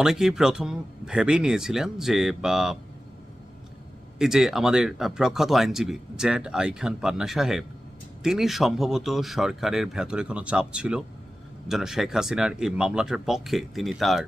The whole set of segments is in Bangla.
অনেকেই প্রথম ভেবেই নিয়েছিলেন যে, বা এই যে আমাদের প্রখ্যাত আইনজীবী জ্যাড আই খান পান্না সাহেব, তিনি সম্ভবত সরকারের ভেতরে কোনো চাপ ছিল, যেন শেখ হাসিনার এই মামলাটার পক্ষে তিনি তার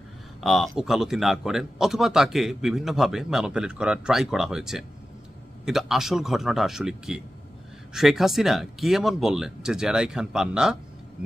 ওকালতি না করেন, অথবা তাকে বিভিন্নভাবে ম্যানোপেলেট করার ট্রাই করা হয়েছে। কিন্তু আসল ঘটনাটা আসলে কি? শেখ হাসিনা কি এমন বললেন যে জেরাই খান পান্না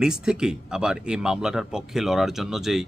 নিজ থেকেই আবার এই মামলাটার পক্ষে লড়ার জন্য যেই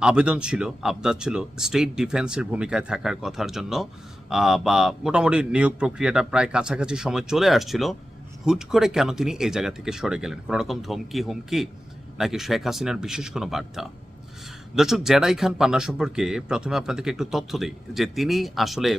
আবেদন ছিল, আবদার ছিল স্টেট ডিফেন্সের ভূমিকায় থাকার কথার জন্য বা মোটামুটি নিয়োগ প্রক্রিয়াটা প্রায় কাছাকাছি সময় চলে আসছিল। হুট করে কেন তিনি এই জায়গা থেকে সরে গেলেন? কোনো রকম ধমকি, হুমকি? নাকি শেখ হাসিনার বিশেষ কোনো বার্তা? দর্শক, জেডাই খান পান্না সম্পর্কে প্রথমে আপনাদেরকে একটু তথ্য দিই, যে তিনি আসলে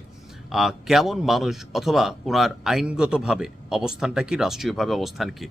কেমন মানুষ অথবা ওনার আইনগতভাবে অবস্থানটা কি, রাষ্ট্রীয়ভাবে অবস্থান কি?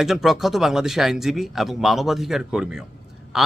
একজন প্রখ্যাত বাংলাদেশি আইনজীবী এবং মানবাধিকার কর্মীও।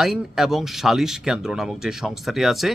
আইন এবং সালিশ কেন্দ্র নামক যে সংস্থাটি আছে,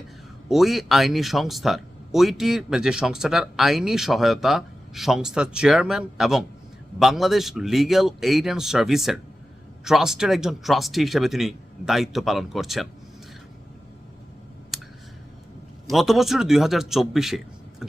ওই আইনি সংস্থার ওইটির যে সংস্থাটার আইনি সহায়তা সংস্থার চেয়ারম্যান এবং বাংলাদেশ লিগ্যাল এইড অ্যান্ড সার্ভিসের ট্রাস্টের একজন ট্রাস্টি হিসেবে তিনি দায়িত্ব পালন করছেন। গত বছর দুই হাজার চব্বিশে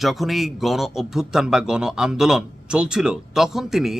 যখন এই গণ অভ্যুত্থান বা গণ আন্দোলন চলছিল, তখন তিনি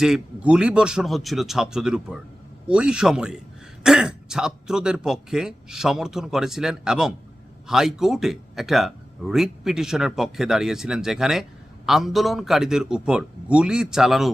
যে গুলি বর্ষণ হচ্ছিল ছাত্রদের উপর, ওই সময়ে ছাত্রদের পক্ষে সমর্থন করেছিলেন এবং হাইকোর্টে একটা রিট পিটিশনের পক্ষে দাঁড়িয়েছিলেন, যেখানে আন্দোলনকারীদের উপর গুলি চালানো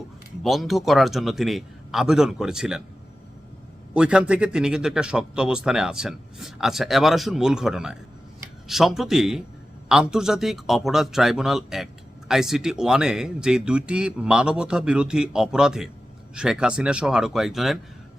বন্ধ করার জন্য তিনি আবেদন করেছিলেন। ওইখান থেকে তিনি কিন্তু একটা শক্ত অবস্থানে আছেন। আচ্ছা এবার আসুন মূল ঘটনায়। সম্প্রতি আন্তর্জাতিক অপরাধ ট্রাইব্যুনাল এক, আইসিটি ওয়ানে যে দুইটি মানবতা বিরোধী অপরাধে শেখ হাসিনা সহ আরও কয়েকজনের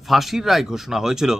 ফাঁসির রায় ঘোষণা হয়েছিল,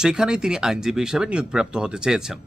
সেখানেই তিনি আইনজীবী হিসেবে নিয়োগপ্রাপ্ত হতে চেয়েছেন।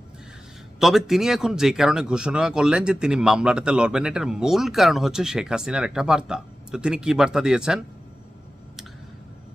তবে তিনি এখন যে কারণে ঘোষণা করলেন যে তিনি মামলাটাতে লড়বেন, এটার মূল কারণ হচ্ছে শেখ হাসিনার একটা বার্তা। তো তিনি কি বার্তা দিয়েছেন?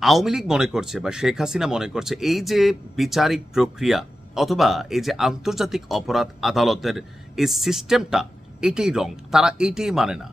আওয়ামী লীগ মনে করছে বা শেখ হাসিনা মনে করছে, এই যে বিচারিক প্রক্রিয়া অথবা এই যে আন্তর্জাতিক অপরাধ আদালতের এই সিস্টেমটা, এটাই রং, তারা এইটাই মানে না।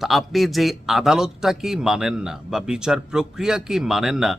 তো আপনি যে আদালতটা কি মানেন না বা বিচার প্রক্রিয়া কি মানেন না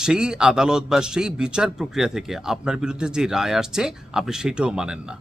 সেই আদালত বা সেই বিচার প্রক্রিয়া থেকে আপনার বিরুদ্ধে যে রায় আসছে, আপনি সেইটাও মানেন না।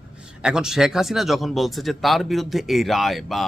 এখন শেখ হাসিনা যখন বলছে যে তার বিরুদ্ধে এই রায় বা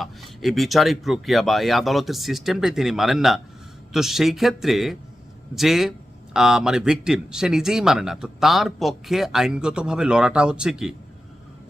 এই বিচারিক প্রক্রিয়া বা এই আদালতের সিস্টেমটাই তিনি মানেন না, তো সেই ক্ষেত্রে যে মানে ভিকটিম সে নিজেই মানে না। তো তার পক্ষে আইনগতভাবে লড়াটা হচ্ছে কি,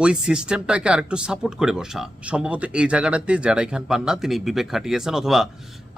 ওই সিস্টেমটাকে আরেকটু সাপোর্ট করে বসা। সম্ভবত এই জায়গাটাতে জারাই খান পান্না, তিনি বিবেক খাটিয়েছেন অথবা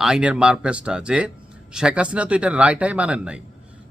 আইনের মারপেসটা যে শেখ হাসিনা তো এটার রায়টাই মানেন নাই।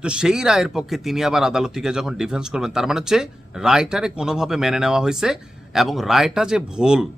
তো সেই রায়ের পক্ষে তিনি আবার আদালত থেকে যখন ডিফেন্স করবেন, তার মানে হচ্ছে রায়টারে কোনোভাবে মেনে নেওয়া হয়েছে এবং রায়টা যে ভুল,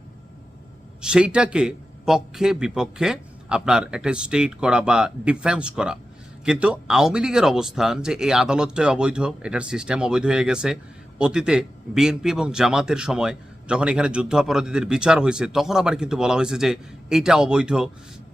সেইটাকে পক্ষে বিপক্ষে আপনার একটা স্টেট করা বা ডিফেন্স করা। কিন্তু আওয়ামী লীগের অবস্থান যে এই আদালতটাই অবৈধ, এটার সিস্টেম অবৈধ হয়ে গেছে। অতীতে বিএনপি এবং জামাতের সময় যখন এখানে যুদ্ধ অপরাধীদের বিচার হয়েছে, তখন আবার কিন্তু বলা হয়েছে যে এইটা অবৈধ।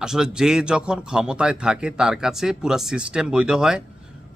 আসলে যে যখন ক্ষমতায় থাকে, তার কাছে পুরা সিস্টেম বৈধ হয়,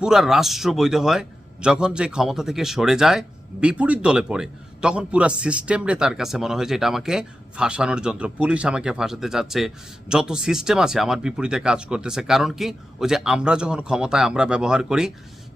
পুরা রাষ্ট্র বৈধ হয়। যখন যে ক্ষমতা থেকে সরে যায়, বিপরীত দলে পড়ে, তখন পুরা সিস্টেম রে তার কাছে মনে হয় যে এটা আমাকে ফাঁসানোর যন্ত্র। পুলিশ আমাকে ফাঁসাতে চাচ্ছে। যত সিস্টেম আছে, আমার বিপরীতে কাজ করতেছে। কারণ কি? ওই যে আমরা যখন ক্ষমতায় আমরা ব্যবহার করি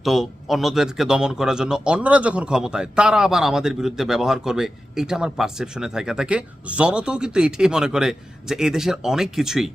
তো অন্যদেরকে দমন করার জন্য অন্যরা যখন ক্ষমতায়, তারা আবার আমাদের বিরুদ্ধে ব্যবহার করবে। এটা আমার পারসেপশনে থাকে থাকে। জনতাও কিন্তু এটাই মনে করে যে এই দেশের অনেক কিছুই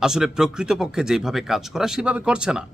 আসলে প্রকৃতপক্ষে যেভাবে কাজ করা, সেভাবে করছে না।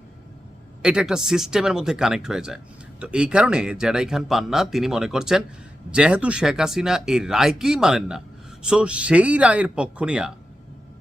এটা একটা সিস্টেমের মধ্যে কানেক্ট হয়ে যায়। তো এই কারণে জেডাই খান পান্না, তিনি মনে করছেন, যেহেতু শেখ হাসিনা এই রায়কেই মানেন না সো সেই রায়ের পক্ষ নিয়ে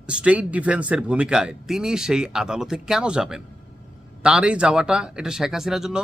স্টেট ডিফেন্সের ভূমিকায় তিনি সেই আদালতে কেন যাবেন? তার এই যাওয়াটা এটা শেখ হাসিনার জন্য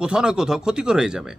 কোথাও না কোথাও ক্ষতিকর হয়ে যাবে।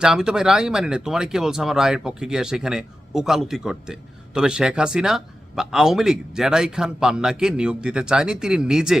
যা আমি তো ভাই রায়ই মানি না। তোমার কে বলছে আমার রায়ের পক্ষে গিয়ে সেখানে ওকালতি করতে? তবে শেখ হাসিনা বা আওয়ামী লীগ, জেডাই খান পান্নাকে নিয়োগ দিতে চায়নি, তিনি নিজে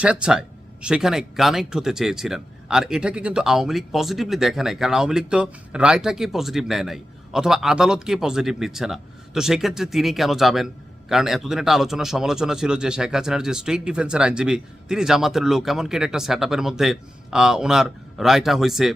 স্বেচ্ছায় সেখানে কানেক্ট হতে চেয়েছিলেন। আর এটাকে কিন্তু আওয়ামী লীগ পজিটিভলি দেখে নাই। কারণ আওয়ামী লীগ তো রায়টাকে পজিটিভ নেয় নাই, অথবা আদালতকে পজিটিভ নিচ্ছে না। তো সেক্ষেত্রে তিনি কেন যাবেন? কারণ এতদিন একটা আলোচনা সমালোচনা ছিল যে শেখ হাসিনার যে স্টেট ডিফেন্সের আইনজীবী, তিনি জামাতের লোক, এমনকি এটা একটা সেট মধ্যে ওনার রায়টা হয়েছে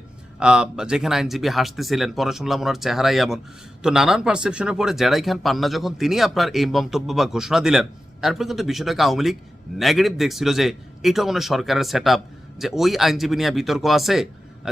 যেখানে আইনজীবী হাসতেছিলেন, পরে শুনলাম ওনার চেহারাই এমন। তো নানান পারসেপশনের পরে জেরাই খান, পান্না যখন তিনি আপনার এই মন্তব্য বা ঘোষণা দিলেন, এরপর কিন্তু বিষয়টাকে আওয়ামী লীগ নেগেটিভ দেখছিল যে এটা মনে সরকারের সেট যে ওই আইনজীবী নিয়ে বিতর্ক আছে,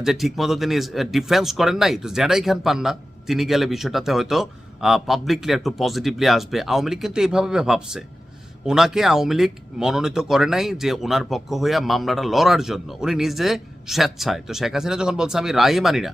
যে ঠিকমতো তিনি ডিফেন্স করেন নাই। তো জেডাই খান পান না তিনি গেলে বিষয়টাতে হয়তো পাবলিকলি একটু পজিটিভলি আসবে। আওয়ামী লীগ কিন্তু এইভাবে ভাবছে। ওনাকে আওয়ামী লীগ মনোনীত করে নাই যে ওনার পক্ষ হইয়া মামলাটা লড়ার জন্য। উনি নিজে স্বেচ্ছায়। তো শেখ হাসিনা যখন বলছে, আমি রায় মানি না,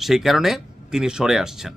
সেই কারণে তিনি সরে আসছেন।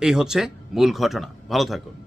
এই হচ্ছে মূল ঘটনা। ভালো থাকুন।